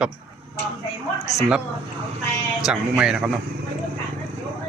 กับสำหรับจังมือใหม่นะครับเนาะ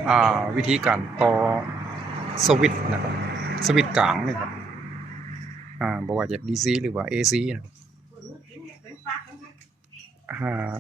อ่าวิธีการต่อสวิตช์นะครับสวิตช์กลางนี่ครับบอกว่าจะ DC หรือว่า AC นะครับ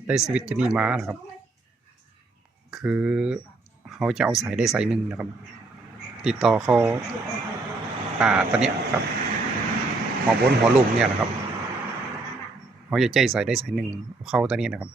ได้สวิตช์จะนี่มานะครับ คือเขาจะเอาสายได้สายหนึ่งนะครับ ติดต่อเขาอ่าตอนนี้ครับหัวบนหัวลุมเนี่ยนะครับ เขาจะใจใส่ได้ใสายหนึ่งเข้าตัวนี้นะครับ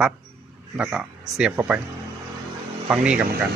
ตัดแล้วก็เสียบเข้าไปฟังนี่กับเหมือนกัน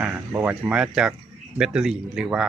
อ่าบอกว่าจะมาจากแบตเตอรี่หรือว่า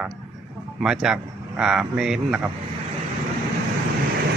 มาจากอ่าเมนนะครับ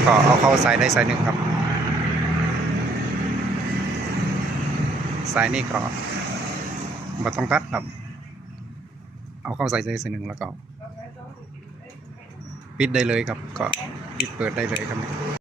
ก็เอาเข้าสายได้สายหนึ่งครับสายนี้ก็มาต้องตัดครับ เอาเข้าใส่ได้สายหนึ่งแล้วก็ ปิดได้เลยครับก็ ปิดเปิดได้เลยครับ